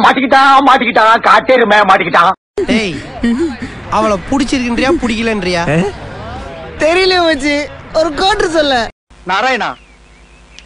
மாட்டிக்கிட்டான் மாட்டிக்கிட்டான். காட்டேருமே மாட்டிக்கிட்டான். டேய் அவளை புடிச்சிருக்கின்றியா பிடிக்கலன்றியா? தெரியல மச்சி. ஒரு கோட்டு சொல்ல. நாராயணா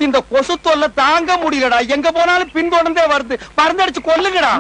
இந்த கொசு தொல்லை தாங்க முடியலடா. எங்க போனாலும் பின்தொடர்ந்தே வருது. மருந்தடிச்சு கொல்லுங்கடா.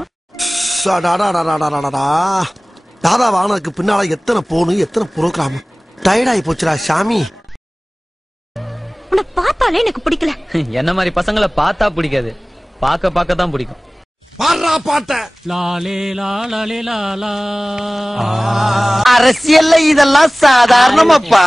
தாதா வாங்கினதுக்கு பின்னால எத்தனை போனு எத்தனை புரோகிராம் டயர்டாயி போச்சுடா சாமி. உன்னை பார்த்தாலே எனக்கு பிடிக்கல. என்ன மாதிரி பசங்களை பார்த்தா பிடிக்காது. பார்க்க பார்க்க தான் பிடிக்கும். பாடுறா பாட்ட. அரசியல்ல இதெல்லாம் சாதாரணமாப்பா.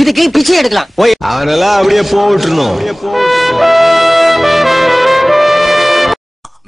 இதுக்கு பிச்சை எடுக்கலாம். அவனெல்லாம் அப்படியே போட்டுருணும்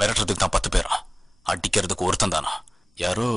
மிரட்டுறதுக்கு தான் பத்து பேரா? அடிக்கிறதுக்கு ஒருத்தன் தானா? யாரோ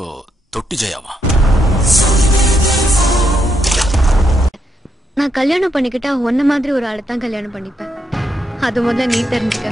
தொட்டி ஜெயாவா? நான் கல்யாணம் பண்ணிக்கிட்டா உன்ன மாதிரி ஒரு ஆளை தான் கல்யாணம் பண்ணிப்பேன். அது முதல்ல நீ தெரிஞ்சுக்க.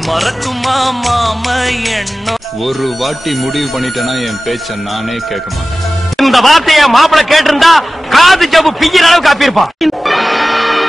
ஒரு வாட்டி முடிவு பண்ணிட்டேன்னா என் பேச்ச நானே கேட்க மாட்டேன். இந்த வார்த்தைய மாப்பிள கேட்டிருந்தா காது ஜவ்வு பிய்யிற அளவுக்கு காப்பியிருப்பான்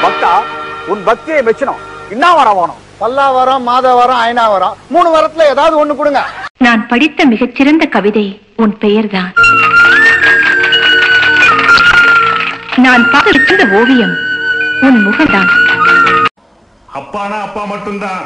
பக்தா உன் பக்தியை மெச்சணும் என்ன வரம் வேணும் பல்லாவரம் மாதவரம் ஐநாவரம். மூணு வரத்துல ஏதாவது ஒண்ணு கொடுங்க. நான் படித்த மிகச்சிறந்த கவிதை உன் பெயர்தான். நான் பார்த்த ஓவியம் உன் முகம்தான். அப்பானா அப்பா மட்டும்தான்.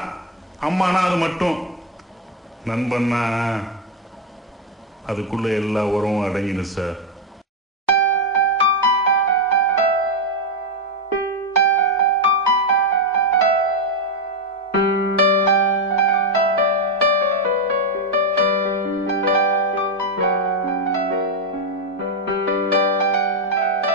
அம்மானா அது மட்டும். நண்பன்னா அதுக்குள்ள எல்லா உரமும் அடங்கிடும் சார்.